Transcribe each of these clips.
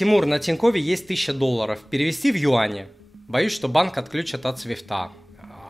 Тимур, на Тинькове есть 1000 долларов. Перевести в юани. Боюсь, что банк отключат от свифта.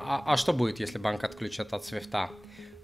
А, а что будет, если банк отключат от свифта?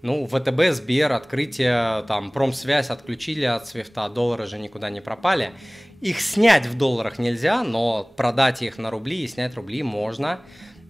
Ну, ВТБ, Сбер, открытие, там, промсвязь отключили от свифта, доллары же никуда не пропали. Их снять в долларах нельзя, но продать их на рубли и снять рубли можно.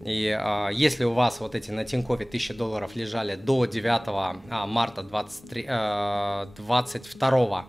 И а, если у вас вот эти на Тинькове 1000 долларов лежали до 9 а, марта 23, а, 22 а,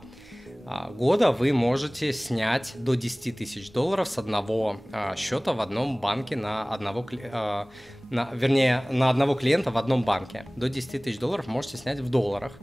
года, вы можете снять до 10 тысяч долларов с одного а, счета в одном банке на одного, а, на, вернее, на одного клиента в одном банке. До 10 тысяч долларов можете снять в долларах.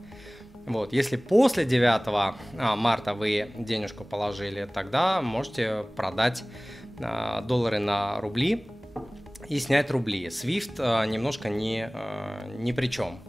Вот, если после 9 марта вы денежку положили, тогда можете продать доллары на рубли и снять рубли. Swift немножко не, ни при чем.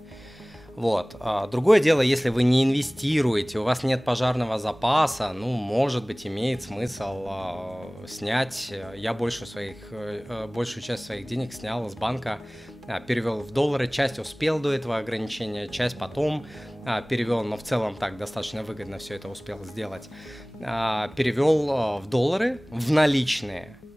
Вот. А, другое дело, если вы не инвестируете, у вас нет пожарного запаса, ну, может быть, имеет смысл э, снять. Я большую, своих, э, большую часть своих денег снял из банка, э, перевел в доллары, часть успел до этого ограничения, часть потом э, перевел, но в целом так достаточно выгодно все это успел сделать. Э, перевел э, в доллары, в наличные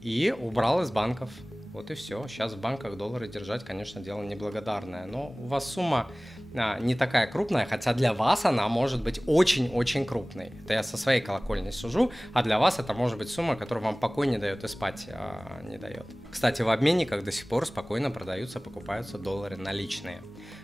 и убрал из банков. Вот и все. Сейчас в банках доллары держать, конечно, дело неблагодарное. Но у вас сумма а, не такая крупная, хотя для вас она может быть очень-очень крупной. Это я со своей колокольни сужу, а для вас это может быть сумма, которая вам покой не дает и спать а, не дает. Кстати, в обменниках до сих пор спокойно продаются, покупаются доллары наличные.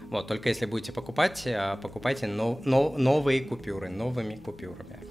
Вот, только если будете покупать, а, покупайте но, но, новые купюры, новыми купюрами.